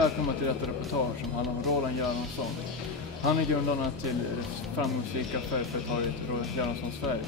Välkomna till detta reportage som handlar om Roland Göransson. Han är grundaren till det framgångsrika färgföretaget Roland Göransson Sverige.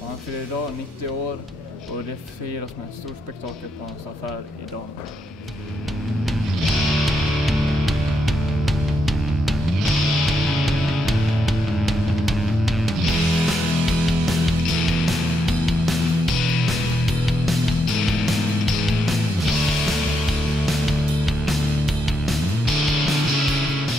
Och han fyller idag 90 år och det firas med ett stort spektakel på hans affär idag.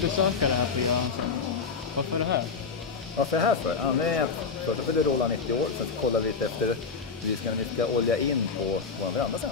Besökare här på Göransson. Varför är det här? Varför är det här för? Han är, först fyller Roland 90 år, sen så kollar vi lite efter vi ska, vi ska olja in på vår veranda sen.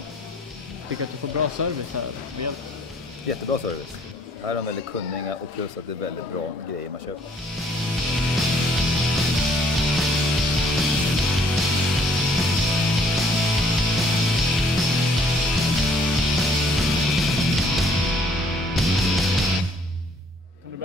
Tycker att du får bra service här? Jättebra service. Här är de väldigt kunniga och plus att det är väldigt bra grejer man köper.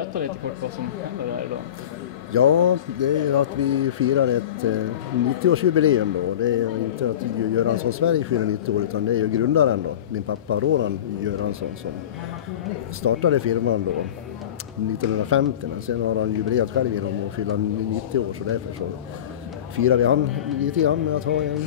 Berätta lite kort vad som händer här idag? Ja, det är att vi firar ett eh, 90-årsjubileum då. Det är inte att Göransson Sverige firar 90 år utan det är ju grundaren då, min pappa Roland Göransson som startade firman då 1950 men sen har han jubilerat själv genom att fylla 90 år så därför så firar vi han lite grann med att ha en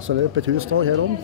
sån här öppet husdag här om.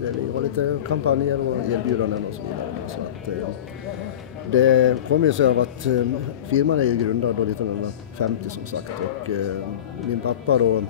Där vi har lite kampanjer och erbjudanden och så vidare. Så att, eh, det kommer ju sig av att eh, firman är ju grundad då 1950 som sagt och eh, min pappa då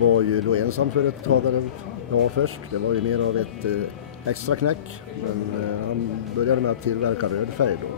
var ju då ensamföretagare ja, först. Det var ju mer av ett eh, extra knäck men eh, han började med att tillverka rödfärg då.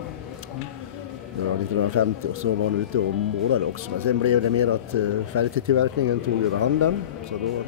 Det var 1950 och så var han ute och målade också. Men sen blev det mer att eh, färgtillverkningen tog över handen. Så då,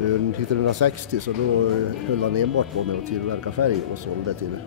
Eh, 1960 så då eh, höll han enbart på med att tillverka färg och sålde till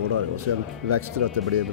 målare. Och sen växte det att det blev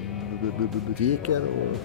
butiker och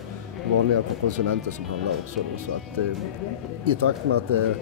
vanliga konsumenter som handlade också. Då. Så att, eh, I takt med att det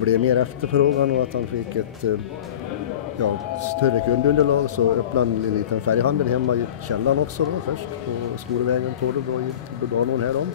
blev mer efterfrågan och att han fick ett eh, ja, större kundunderlag så öppnade han en liten färghandel hemma i källaren också då först på Skolvägen 12 då i Bulganon här då,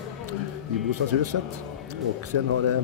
i bostadshuset. Och sen har det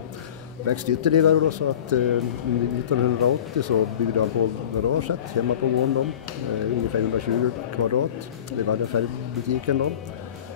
Växte ytterligare då så att eh, 1980 så byggde han på garaget hemma på gården då, eh, ungefär 120 kvadrat. Det var den färgbutiken då.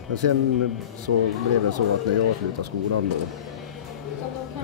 Men sen så blev det så att när jag slutade skolan då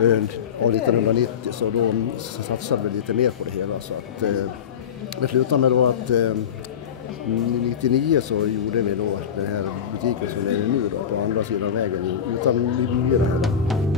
eh, 1990 så då satsade vi lite mer på det hela så att eh, det slutade med då att eh, 99 så gjorde vi då den här butiken som är nu då på andra sidan vägen utan myra här.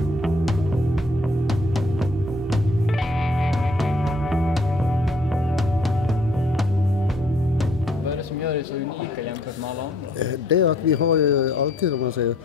Vi har ju alltid, om man säger,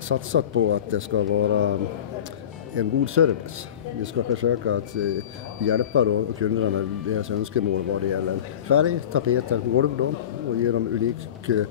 satsat på att det ska vara en god service. Vi ska försöka att eh, hjälpa då kunderna med deras önskemål vad det gäller färg, tapeter, golv då och ge dem unik eh,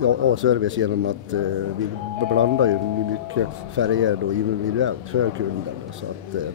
ja, ja, service genom att eh, vi blandar ju mycket färger då individuellt för kunden. Så att, eh,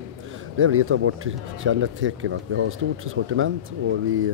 det är väl lite av vårt kännetecken att vi har ett stort sortiment och vi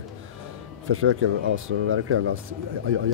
försöker alltså verkligen att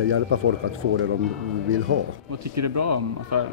hjälpa folk att få det de vill ha. Vad tycker du är bra om affären?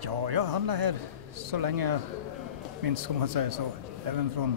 Ja, jag handlar här så länge jag minns om man säger så. Även från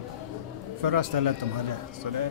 förra stället de hade. Så det,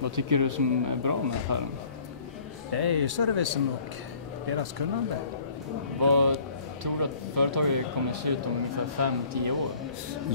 Vad tycker du som är bra med affären? det är ju servicen och deras kunnande. Vad tror du att företaget kommer se ut om ungefär 5-10 år?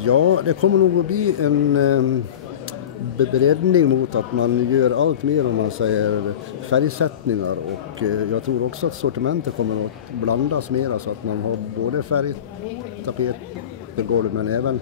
Ja, det kommer nog att bli en breddning mot att man gör allt mer om man säger färgsättningar och eh, jag tror också att sortimentet kommer att blandas mera så att man har både färg, tapet, golv men även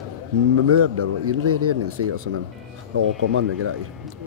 möbler och inredning ser jag som en avkommande kommande grej.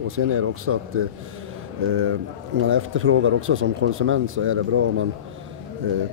Och sen är det också att eh, eh, man efterfrågar också som konsument så är det bra om man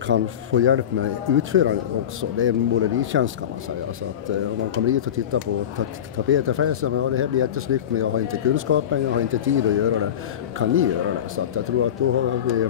kan få hjälp med utförandet också. Det är en måleritjänst kan man säga. Så att, eh, om man kommer hit och tittar på ta tapeter så ja, det här blir jättesnyggt men jag har inte kunskapen, jag har inte tid att göra det. Kan ni göra det? Så att jag tror att då har vi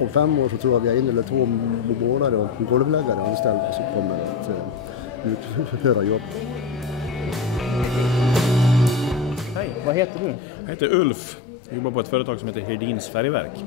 om fem år så tror jag vi har en eller två målare och golvläggare anställda som kommer att eh, utföra jobb. Hej, Vad heter du? jag heter Ulf. Jag jobbar på ett företag som heter Hedins färgverk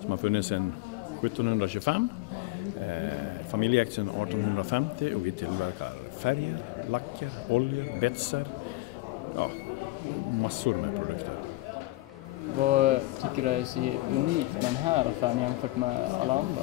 som har funnits sedan 1725. Eh, familjeägt sedan 1850 och vi tillverkar färger, lacker, oljor, betser, ja, massor med produkter. Vad tycker du är så unikt med den här affären jämfört med alla andra?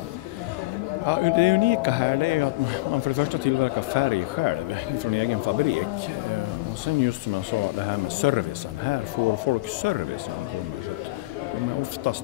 Ja, det unika här det är att man för det första tillverkar färg själv från egen fabrik. Eh, och sen just som jag sa, det här med servicen. Här får folk service när de kommer. Så att de är oftast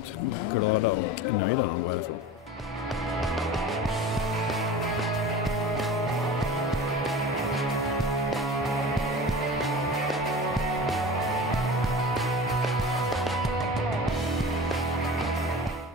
glada och nöjda när de går härifrån.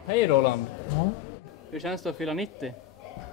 Hej Roland! Ja, Hur känns det att fylla 90?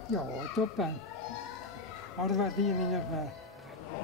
ja toppen. Halva tiden ungefär.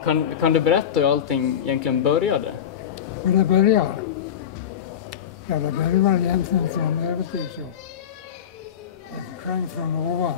Kan, kan du berätta hur allting egentligen började? Och det börjar. Ja, det börjar väl egentligen som övertygelse. Jag sjöng från ovan.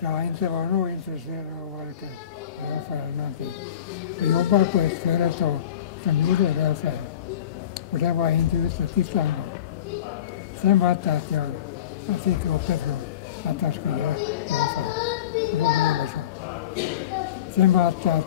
Jag har inte varit nog intresserad av varken välfärd eller någonting. Jag jobbade på ett företag som gjorde välfärd. Och där var jag inte ute och tittade en gång. Sen var det att jag, jag fick uppifrån att jag skulle göra välfärd. Och då blev det så. Sen var det att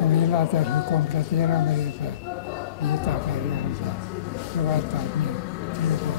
de ville att jag skulle komplettera med lite vita färger och så. Så var det att min tid och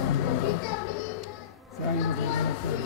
använda. Så jag gjorde det för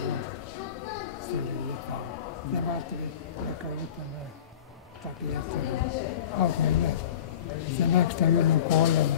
Sen var det att vi plockade ut den där tapeten och allt möjligt. Sen växte jag ur lokalen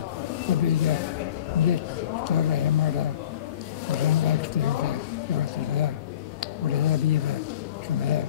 och byggde nytt större hemma där. Och sen växte jag det jag var så här. Och det här blir det som är.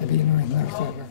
Det blir nog inte något större.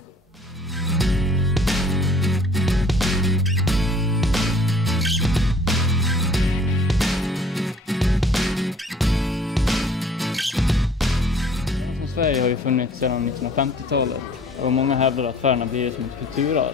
Funnits sedan 1950-talet och många hävdar att affären har blivit som ett kulturarv.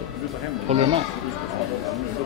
Håller du med?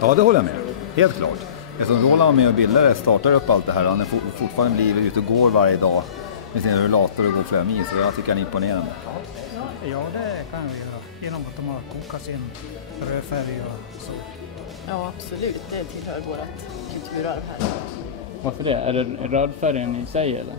Ja, det håller jag med. Helt klart. Eftersom Roland var med och bildade startar upp allt det här. Han är for- fortfarande blir ute och går varje dag med sin rullator och går flera mil. Så jag tycker han är imponerande. Ja, det kan vi göra. Genom att de har kokat sin rödfärg och så. Ja, absolut. Det tillhör vårt kulturarv här. Varför det? Är det rödfärgen i sig eller?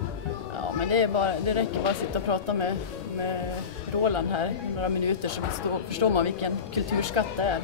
Men det, är bara, det räcker bara att sitta och prata med, med Roland här i några minuter så förstår, man vilken kulturskatt det är.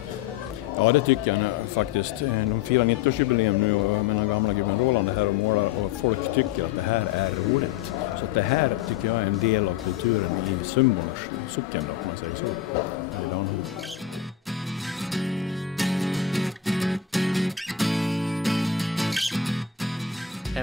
Ja, det tycker jag nu, faktiskt. Eh, de firar 90-årsjubileum nu och med gamla gubben Roland är här och målar och folk tycker att det här är roligt. Så att det här tycker jag är en del av kulturen i Sundborns socken om man säger så. Eller Danhult.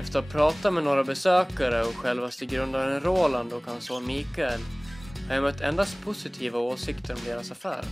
Efter att ha pratat med några besökare och självaste grundaren Roland och hans son Mikael har jag mött endast positiva åsikter om deras affär.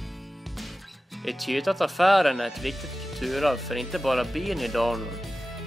Det är tydligt att affären är ett viktigt kulturarv för inte bara byn i Dalarna,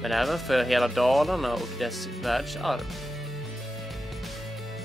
men även för hela Dalarna och dess världsarv.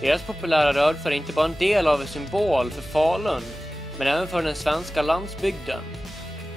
Deras populära rödfärg är inte bara en del av en symbol för Falun, men även för den svenska landsbygden.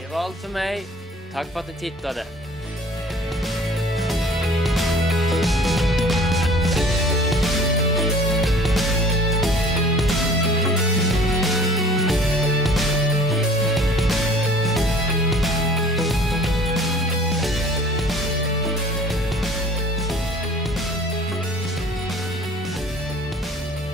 Det var allt för mig. Tack för att ni tittade.